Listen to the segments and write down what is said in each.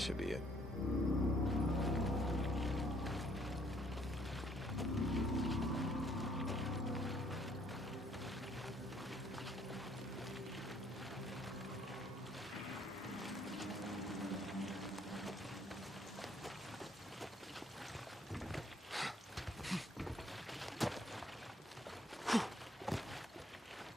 should be it.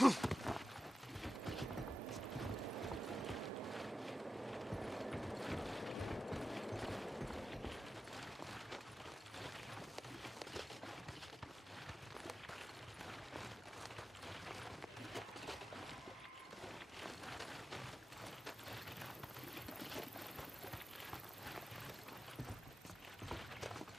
Yes.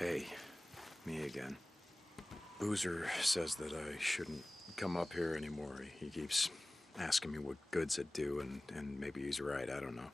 Hey, me again. Boozer says that I shouldn't come up here anymore. He keeps asking me what good's it do, and, and maybe he's right, I don't know.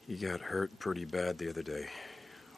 He got hurt pretty bad the other day.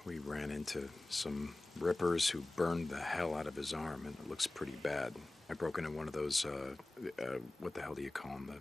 We ran into some rippers who burned the hell out of his arm, and it looks pretty bad. I broke into one of those, uh, uh, what the hell do you call them? The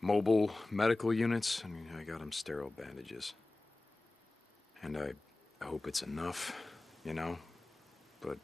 mobile medical units. I mean, I got him sterile bandages. And I I hope it's enough, you know. But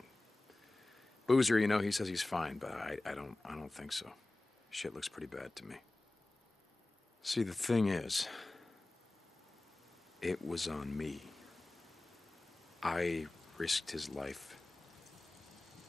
Boozer, you know, he says he's fine, but I, I don't I don't think so. Shit looks pretty bad to me. See, the thing is, it was on me. I risked his life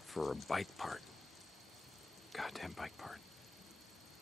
for a bike part. Goddamn bike part.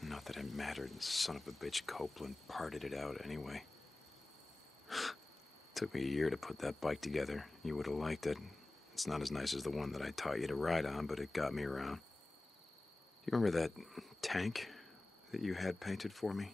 Not that it mattered, son of a bitch Copeland parted it out anyway. Took me a year to put that bike together. You would have liked it. It's not as nice as the one that I taught you to ride on, but it got me around. Do you remember that tank that you had painted for me?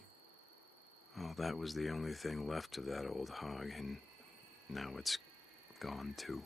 Oh, that was the only thing left of that old hog, and now it's gone too.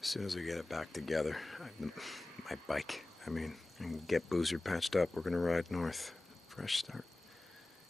As soon as we get it back together, I, my bike, I mean, and get Boozer patched up, we're gonna ride north. Fresh start.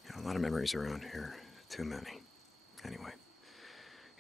You know, a lot of memories around here. Too many. Anyway.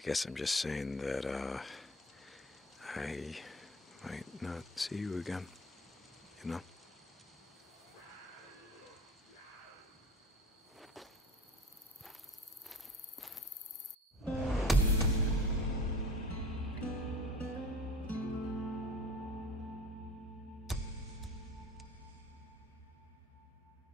I guess I'm just saying that uh, I might not see you again?